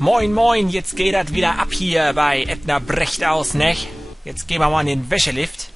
Moin, moin, jetzt geht das wieder ab hier bei Edna Brecht aus, ne? Jetzt gehen wir mal in den Wäschelift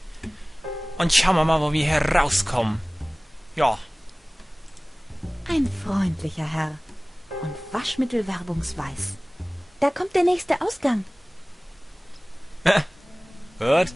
und schauen wir mal, wo wir herauskommen. Ja, Ein freundlicher Herr. Und Waschmittelwerbungsweiß. Da kommt der nächste Ausgang. hört?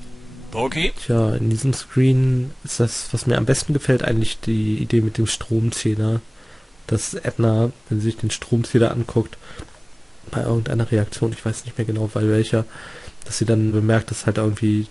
Poki? Tja, in diesem Screen ist das, was mir am besten gefällt, eigentlich die Idee mit dem Stromzähler. Dass Edna, wenn sie sich den Stromzähler anguckt, bei irgendeiner Reaktion, ich weiß nicht mehr genau bei welcher, dass sie dann bemerkt, dass halt irgendwie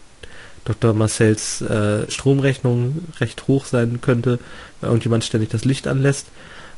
Dr. Marcells äh, Stromrechnung recht hoch sein könnte, weil irgendjemand ständig das Licht anlässt.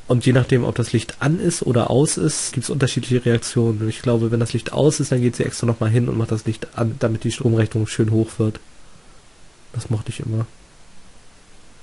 Und je nachdem, ob das Licht an ist oder aus ist, gibt es unterschiedliche Reaktionen. Und ich glaube, wenn das Licht aus ist, dann geht sie extra nochmal hin und macht das Licht an, damit die Stromrechnung schön hoch wird. Das mochte ich immer.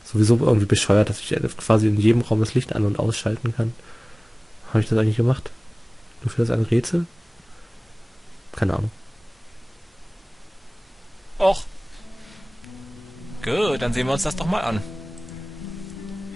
Sowieso irgendwie bescheuert, dass ich quasi in jedem Raum das Licht an- und ausschalten kann. Habe ich das eigentlich gemacht? Nur für das ein Rätsel? Keine Ahnung. Och. Gut, dann sehen wir uns das doch mal an.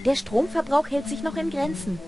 Der Stromverbrauch hält sich noch in Grenzen.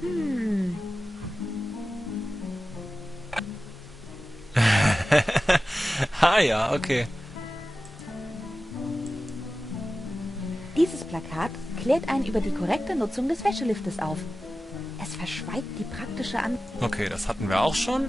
Hm, ah ja, okay. dieses Plakat klärt einen über die korrekte Nutzung des Wäscheliftes auf. Es verschweigt die praktische An... Okay, das hatten wir auch schon.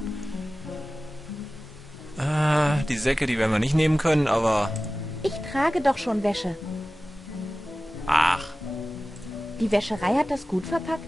Äh, die Säcke, die werden wir nicht nehmen können, aber... Ich trage doch schon Wäsche. Ach, Die Wäscherei hat das gut verpackt.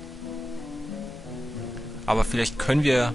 aber vielleicht können wir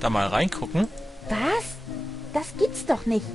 da mal reingucken. Was? Das gibt's doch nicht.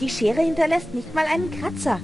Die Schere hinterlässt nicht mal einen Kratzer.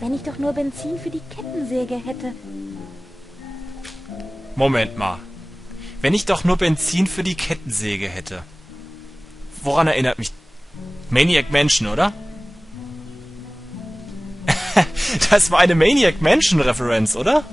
Wenn ich doch nur Benzin für die Kettensäge hätte. Moment mal. Wenn ich doch nur Benzin für die Kettensäge hätte. Woran erinnert mich? Maniac Mansion, oder? das war eine Maniac Mansion Referenz, oder?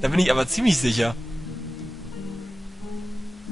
Da bin ich aber ziemlich sicher.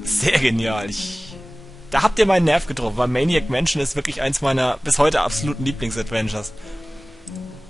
Sehr genial. Ich, da habt ihr meinen Nerv getroffen, weil Maniac Mansion ist wirklich eins meiner bis heute absoluten Lieblingsadventures.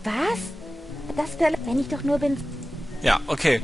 Was? Das der... Wenn ich doch nur Benzin... Ja, okay.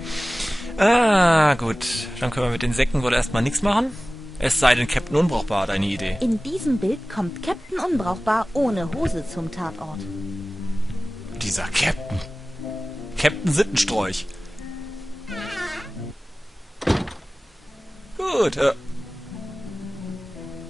Ah, gut. Dann können wir mit den Säcken wohl erstmal nichts machen. Es sei denn, Captain Unbrauchbar hat eine Idee. In diesem Bild kommt Captain Unbrauchbar ohne Hose zum Tatort. Dieser Captain. Captain Sittensträuch. Gut, äh.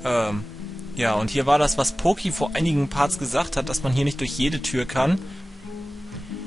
Ähm. Ja, und hier war das, was Poki vor einigen Parts gesagt hat, dass man hier nicht durch jede Tür kann.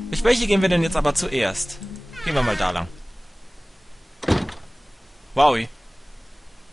Durch welche gehen wir denn jetzt aber zuerst? Gehen wir mal da lang. Wowi.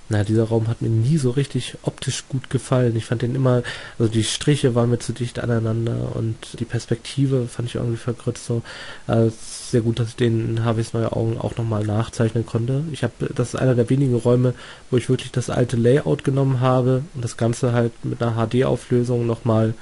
Na, dieser Raum hat mir nie so richtig optisch gut gefallen. Ich fand den immer, also die Striche waren mir zu dicht aneinander und die Perspektive fand ich irgendwie verkrützt so. Äh, sehr gut, dass ich den in Harveys neue Augen auch nochmal nachzeichnen konnte. Ich habe, das ist einer der wenigen Räume, wo ich wirklich das alte Layout genommen habe und das Ganze halt mit einer HD-Auflösung nochmal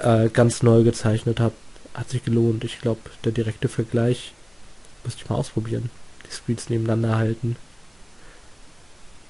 äh, ganz neu gezeichnet habe. Hat sich gelohnt. Ich glaube, der direkte Vergleich müsste ich mal ausprobieren. Die Screens nebeneinander halten.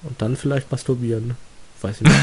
Und dann vielleicht masturbieren. Weiß ich nicht.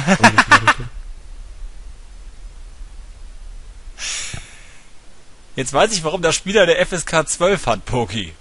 Jetzt weiß ich, warum der Spieler der FSK 12 hat, Poki.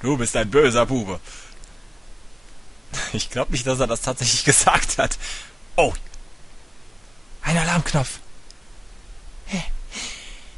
Du bist ein böser Bube. Ich glaube nicht, dass er das tatsächlich gesagt hat. Oh. Ein Alarmknopf.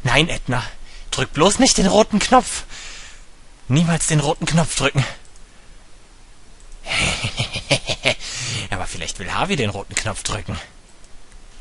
Nein, Edna. Drück bloß nicht den roten Knopf. Niemals den roten Knopf drücken. Vielleicht will Harvey den roten Knopf drücken.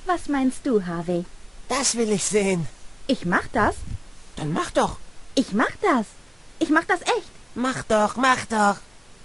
Was meinst du, Harvey? Das will ich sehen. Ich mach das? Dann mach doch. Ich mach das. Ich mach das echt. Mach doch, mach doch.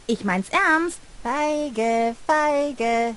Ich mein's ernst. Feige, feige.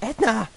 Edna,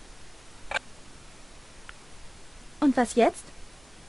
Und was jetzt?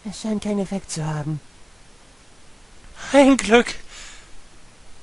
es scheint keinen Effekt zu haben. Ein Glück.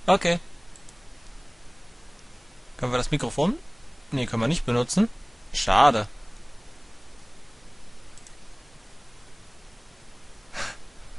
Okay. Können wir das Mikrofon? Nee, können wir nicht benutzen. Schade.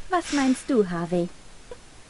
Was meinst du, Harvey?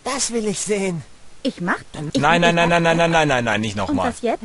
Das will ich sehen. Ich mach. Dann Ich, Nein, nein, nein, nein, nein, nein, nein, nein, nein, nicht Und nochmal. was jetzt?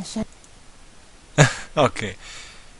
Okay.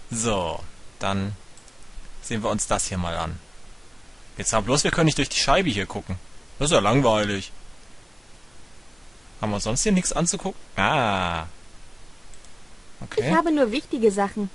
So, dann sehen wir uns das hier mal an. Jetzt haben bloß, wir können nicht durch die Scheibe hier gucken. Das ist ja langweilig. Haben wir sonst hier nichts anzugucken? Ah. Ich habe nur wichtige Sachen.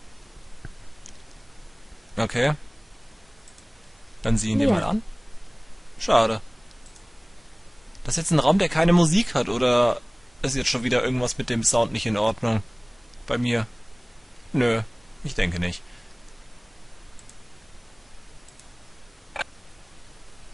Okay. Dann sieh ihn dir Ja. mal an. Schade. Das ist jetzt ein Raum, der keine Musik hat, oder ist jetzt schon wieder irgendwas mit dem Sound nicht in Ordnung? Bei mir? Nö, ich denke nicht.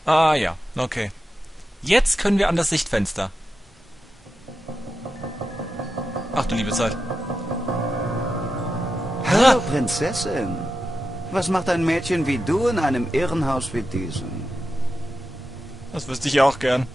Ah ja, okay. Jetzt können wir an das Sichtfenster. Ach du liebe Zeit. Hallo, Prinzessin. Was macht ein Mädchen wie du in einem Irrenhaus wie diesem? Das wüsste ich ja auch gern.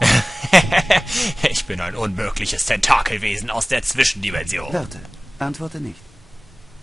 ich bin ein unmögliches Tentakelwesen aus der Zwischendimension. Warte, antworte nicht.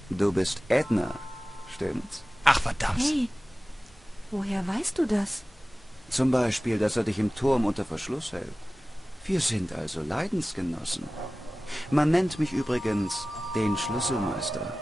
Du bist Edna, stimmt's? Ach verdammt. Hey, woher weißt du das? Zum Beispiel, dass er dich im Turm unter Verschluss hält. Wir sind also Leidensgenossen. Man nennt mich übrigens den Schlüsselmeister.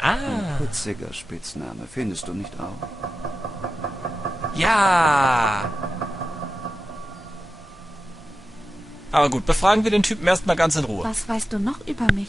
Ah, Witziger Spitzname, findest du nicht auch? ja. Aber gut, befragen wir den Typen erstmal ganz in Ruhe. Was weißt du noch über mich?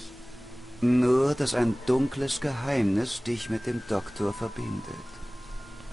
Nur, dass ein dunkles Geheimnis dich mit dem Doktor verbindet.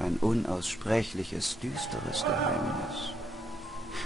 Ein unaussprechliches, düsteres Geheimnis.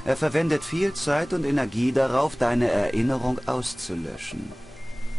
Er verwendet viel Zeit und Energie darauf, deine Erinnerung auszulöschen.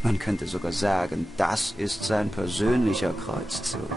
Man könnte sogar sagen, das ist sein persönlicher Kreuzzug.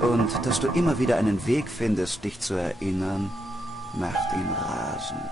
Und dass du immer wieder einen Weg findest, dich zu erinnern, macht ihn rasend.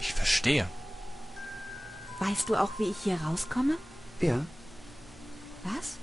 Ich verstehe. Weißt du auch, wie ich hier rauskomme? Ja, Was?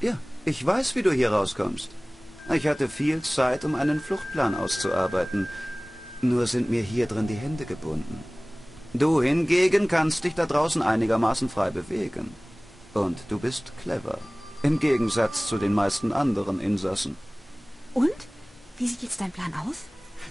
Ja, ich weiß, wie du hier rauskommst. Ich hatte viel Zeit, um einen Fluchtplan auszuarbeiten. Nur sind mir hier drin die Hände gebunden. Du hingegen kannst dich da draußen einigermaßen frei bewegen. Und du bist clever. Im Gegensatz zu den meisten anderen Insassen. Und? Wie sieht jetzt dein Plan aus?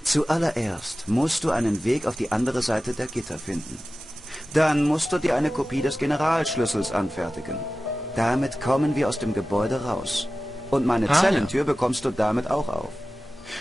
Zuallererst musst du einen Weg auf die andere Seite der Gitter finden. Dann musst du dir eine Kopie des Generalschlüssels anfertigen. Damit kommen wir aus dem Gebäude raus. Und meine Ah, Zellentür bekommst du damit auch auf.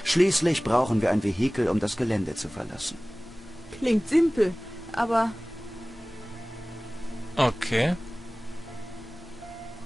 Schließlich brauchen wir ein Vehikel, um das Gelände zu verlassen. Klingt simpel, aber Okay.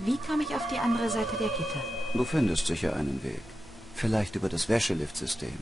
wie komme ich auf die andere Seite der Gitter? Du findest sicher einen Weg. Vielleicht über das Wäscheliftsystem.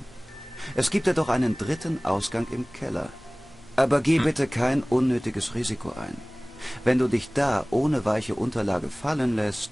Es gibt ja doch einen dritten Ausgang im Keller. Aber geh bitte kein unnötiges Risiko ein. Wenn du dich da ohne weiche Unterlage fallen lässt,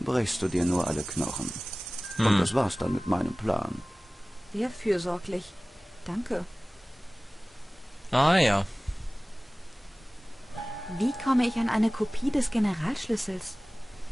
brichst du dir nur alle Knochen. Und Hm. das war's dann mit meinem Plan. Sehr fürsorglich. Danke. Ah ja. Wie komme ich an eine Kopie des Generalschlüssels?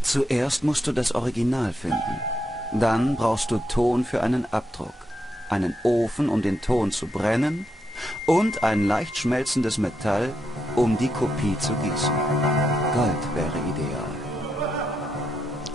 Zuerst musst du das Original finden. Dann brauchst du Ton für einen Abdruck, einen Ofen, um den Ton zu brennen und ein leicht schmelzendes Metall, um die Kopie zu gießen. Gold wäre ideal.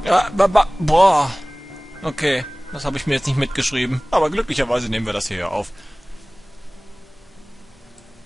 Ja, ba, ba, boah. Okay, das habe ich mir jetzt nicht mitgeschrieben. Aber glücklicherweise nehmen wir das hier auf.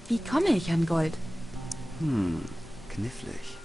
Wie komme ich an Gold? Hm, knifflig.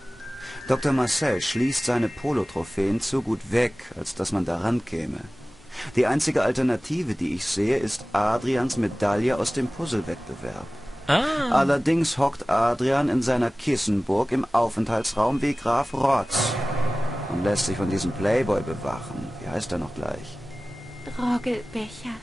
Dr. Marcel schließt seine Polo-Trophäen zu gut weg, als dass man daran käme. Die einzige Alternative, die ich sehe, ist Adrians Medaille aus dem Puzzlewettbewerb. Ah. Allerdings hockt Adrian in seiner Kissenburg im Aufenthaltsraum wie Graf Rotz und lässt sich von diesem Playboy bewachen. Wie heißt er noch gleich? Roggelbecher.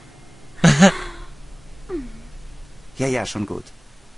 Ja, ja, schon gut.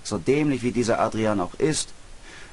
So dämlich wie dieser Adrian auch ist,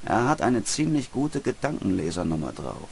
er hat eine ziemlich gute Gedankenlesernummer drauf.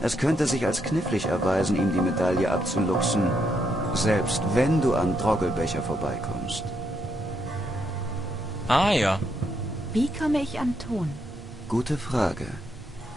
Es könnte sich als knifflig erweisen, ihm die Medaille abzuluxen, selbst wenn du an Droggelbecher vorbeikommst. Ah ja. Wie komme ich an Ton? Gute Frage.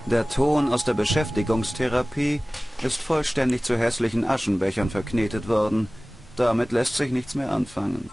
Der Ton aus der Beschäftigungstherapie ist vollständig zu hässlichen Aschenbechern verknetet worden. Damit lässt sich nichts mehr anfangen.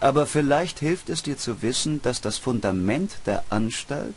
Aber vielleicht hilft es dir zu wissen, dass das Fundament der Anstalt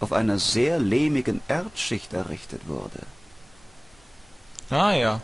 auf einer sehr lehmigen Erdschicht errichtet wurde. Ah ja.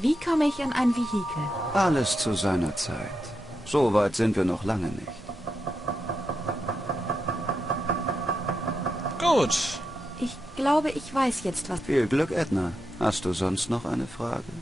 Wie komme ich an ein Vehikel? Alles zu seiner Zeit. So weit sind wir noch lange nicht. Gut. Ich glaube, ich weiß jetzt was. Viel Glück, Edna. Hast du sonst noch eine Frage?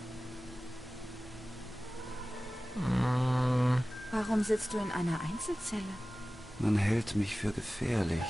Warum sitzt du in einer Einzelzelle? Man hält mich für gefährlich.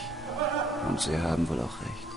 Und sie haben wohl auch recht.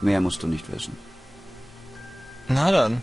Mehr musst du nicht wissen. Na dann.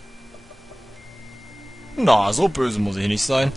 Na, so böse muss ich nicht sein.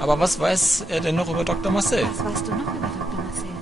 Aber was weiß er denn noch über Dr. Marcel? Was weißt du noch über Dr. Marcel?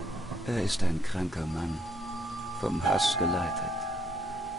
Er ist ein kranker Mann, vom Hass geleitet.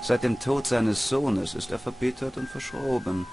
Seit dem Tod seines Sohnes ist er verbittert und verschroben,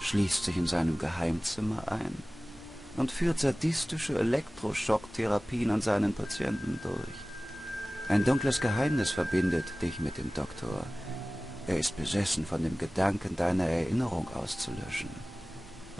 schließt sich in seinem Geheimzimmer ein und führt sadistische Elektroschocktherapien an seinen Patienten durch. Ein dunkles Geheimnis verbindet dich mit dem Doktor. Er ist besessen von dem Gedanken, deine Erinnerung auszulöschen.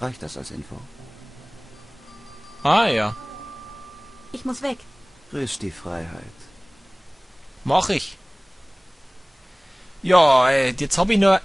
Reicht das als Info? Ah ja, Ich muss weg. Grüß die Freiheit. mach ich. Ja, äh, jetzt habe ich nur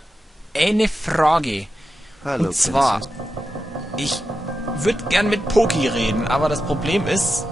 eine Frage. Hallo, Und zwar, Prinzessin. ich würde gern mit Poki reden, aber das Problem ist,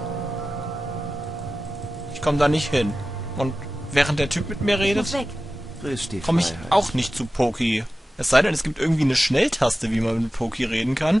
ich komme da nicht hin. Und während der Typ mit mir redet, komme ich auch nicht zu Poki. Es sei denn, es gibt irgendwie eine Schnelltaste, wie man mit Poki reden kann.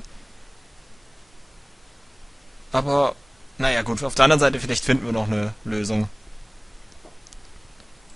Aber, naja gut, auf der anderen Seite, vielleicht finden wir noch eine Lösung.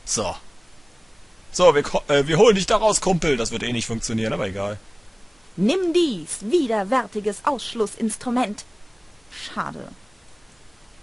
So. So, wir, ko- äh, wir holen dich da raus, Kumpel. Das wird eh nicht funktionieren, aber egal. Nimm dies, widerwärtiges Ausschlussinstrument. Schade.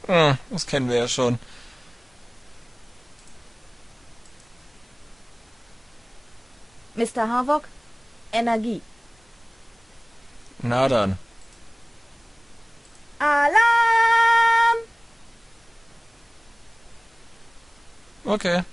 Hm, das kennen wir ja schon. Mr. Harvok, Energie. Na dann. Alarm! Okay.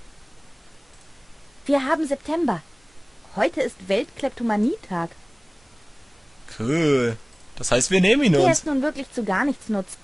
Wir haben September. Heute ist Weltkleptomanietag, Cool. Das heißt, wir nehmen ihn der uns. es nun wirklich zu gar nichts nutzt.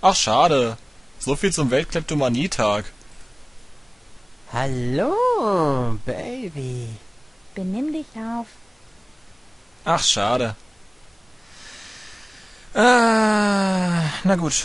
Ach, schade. So viel zum Weltkleptomanie-Tag. Hallo, Baby. Benimm dich auf. Ach, schade. Ah, na gut.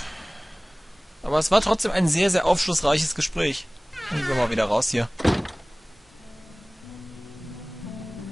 Aber es war trotzdem ein sehr, sehr aufschlussreiches Gespräch. Dann gehen wir mal wieder raus hier.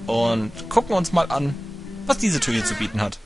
Und gucken uns mal an, was diese Tür hier zu bieten hat.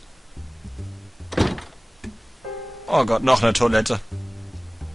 Oh Gott, noch eine Toilette.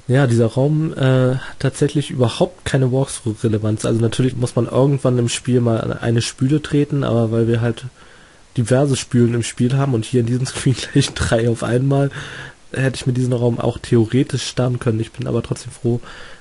Ja, dieser Raum äh, hat tatsächlich überhaupt keine Walkthrough-Relevanz. Also natürlich muss man irgendwann im Spiel mal eine Spüle treten, aber weil wir halt diverse Spülen im Spiel haben und hier in diesem Screen gleich drei auf einmal, hätte ich mir diesen Raum auch theoretisch starren können. Ich bin aber trotzdem froh,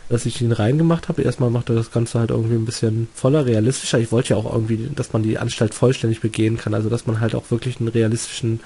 dass ich ihn reingemacht habe. Erstmal macht er das Ganze halt irgendwie ein bisschen voller, realistischer. Ich wollte ja auch irgendwie, dass man die Anstalt vollständig begehen kann, also dass man halt auch wirklich einen realistischen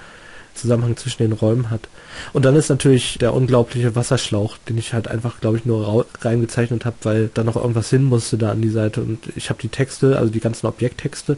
Zusammenhang zwischen den Räumen hat. Und dann ist natürlich der unglaubliche Wasserschlauch, den ich halt einfach, glaube ich, nur reingezeichnet habe, weil da noch irgendwas hin musste da an die Seite. Und ich habe die Texte, also die ganzen Objekttexte,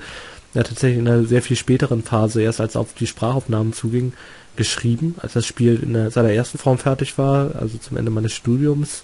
ja tatsächlich in einer sehr viel späteren Phase, erst als auf die Sprachaufnahmen zuging, geschrieben, als das Spiel in der, seiner ersten Form fertig war, also zum Ende meines Studiums,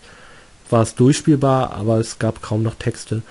war es durchspielbar, aber es gab kaum noch Texte.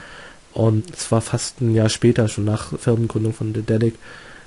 Und es war fast ein Jahr später, schon nach Firmengründung von Dedelic,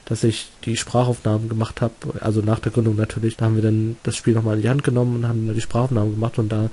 dass ich die Sprachaufnahmen gemacht habe, also nach der Gründung natürlich, da haben wir dann das Spiel nochmal in die Hand genommen und haben die Sprachaufnahmen gemacht und da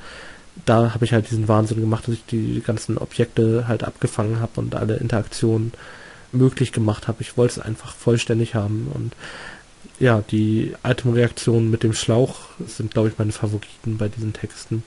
da habe ich halt diesen Wahnsinn gemacht, dass ich die ganzen Objekte halt abgefangen habe und alle Interaktionen möglich gemacht habe. Ich wollte es einfach vollständig haben und ja, die Atemreaktionen mit dem Schlauch sind, glaube ich, meine Favoriten bei diesen Texten.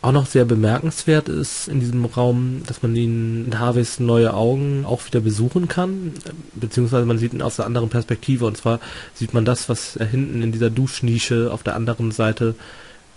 Auch noch sehr bemerkenswert ist in diesem Raum, dass man ihn in Harveys neue Augen auch wieder besuchen kann, beziehungsweise man sieht ihn aus einer anderen Perspektive und zwar sieht man das, was hinten in dieser Duschnische auf der anderen Seite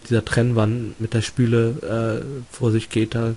dieser Trennwand mit der Spüle äh, vor sich geht. Da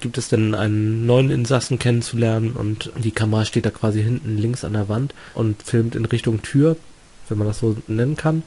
gibt es dann einen neuen Insassen kennenzulernen und die Kamera steht da quasi hinten links an der Wand und filmt in Richtung Tür, wenn man das so nennen kann.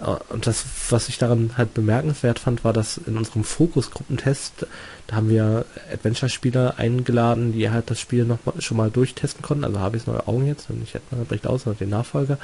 Äh, Und das, was ich daran halt bemerkenswert fand, war, dass in unserem Fokusgruppentest, da haben wir Adventure-Spieler eingeladen, die halt das Spiel noch mal, schon mal durchtesten konnten. Also habe ich neue Augen jetzt nicht Edmund bricht aus, sondern den Nachfolger.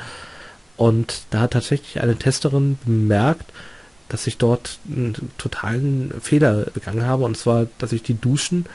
Und da hat tatsächlich eine Testerin bemerkt, dass ich dort einen totalen Fehler begangen habe. Und zwar, dass ich die Duschen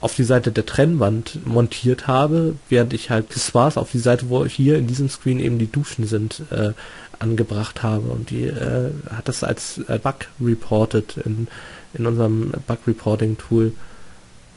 auf die Seite der Trennwand montiert habe, während ich halt das war's auf die Seite, wo hier in diesem Screen eben die Duschen sind, äh, angebracht habe. Und die äh, hat das als äh, Bug reported in, in unserem Bug Reporting Tool.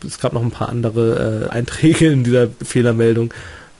Es gab noch ein paar andere äh, Einträge in dieser Fehlermeldung.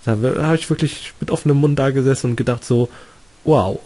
Da habe ich wirklich mit offenem Mund da gesessen und gedacht so, wow.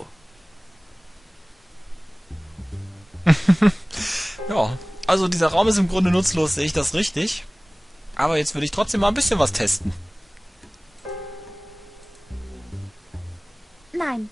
Ja, Also dieser Raum ist im Grunde nutzlos, sehe ich das richtig. Aber jetzt würde ich trotzdem mal ein bisschen was testen. Nein,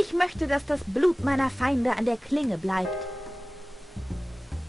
ich möchte, dass das Blut meiner Feinde an der Klinge bleibt.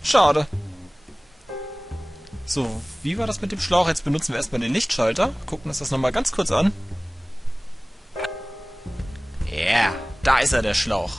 Schade. So, wie war das mit dem Schlauch? Jetzt benutzen wir erstmal den Lichtschalter. Gucken uns das nochmal ganz kurz an. Ja, yeah, da ist er, der Schlauch.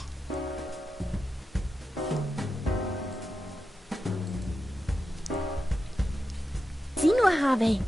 Sieh nur, Harvey.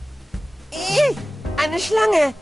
Ih, eine Schlange!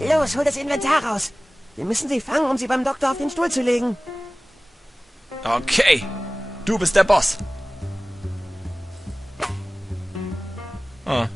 Los, hol das Inventar raus. Wir müssen sie fangen, um sie beim Doktor auf den Stuhl zu legen. Okay, du bist der Boss. Ah.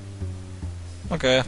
Okay.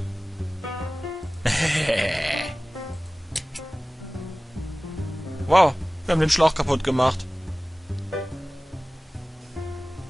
wow, wir haben den Schlauch kaputt gemacht.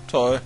Toll.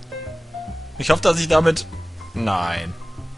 Ich hoffe, dass ich damit... Nein.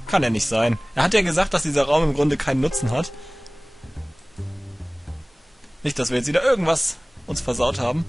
Kann er nicht sein. Er hat ja gesagt, dass dieser Raum im Grunde keinen Nutzen hat. Nicht, dass wir jetzt wieder irgendwas uns versaut haben.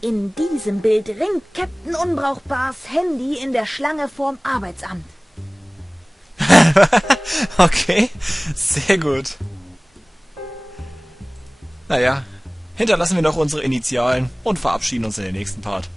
In diesem Bild ringt Captain Unbrauchbars Handy in der Schlange vorm Arbeitsamt. okay, sehr gut. Naja, hinterlassen wir noch unsere Initialen und verabschieden uns in den nächsten Part.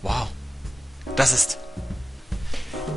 Wow. Das ist...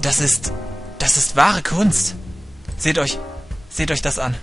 Das ist... Das ist wahre Kunst. Seht euch... Seht euch das an.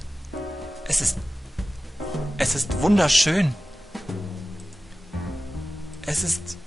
Es ist... Es ist wunderschön. Es ist...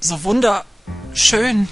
So wunderschön.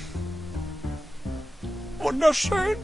Wunderschön.